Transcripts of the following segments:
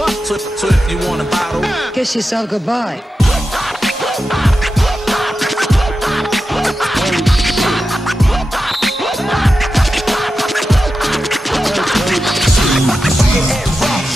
So, so if you want a bottle, Kiss yourself goodbye.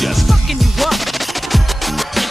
just fucking you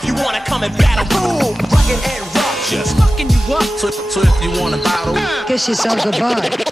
you wanna and battle, boom, rockin' and rock, just fucking you up. So, so if you want a bottle, Kiss yourself goodbye.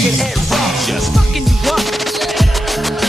Rockin' and rock, just fucking you up.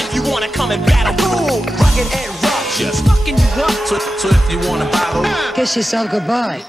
If you wanna come and battle, boom, rockin' and rock, just fucking you up. So, so if you want a bottle, Kiss yourself goodbye.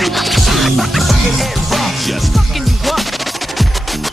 rockin' and rock, fucking you up.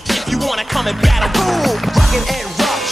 If you wanna come and battle, boom, rockin' and rock,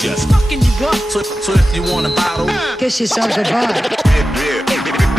just fucking you up. So, so if you want a bottle, Kiss yourself goodbye.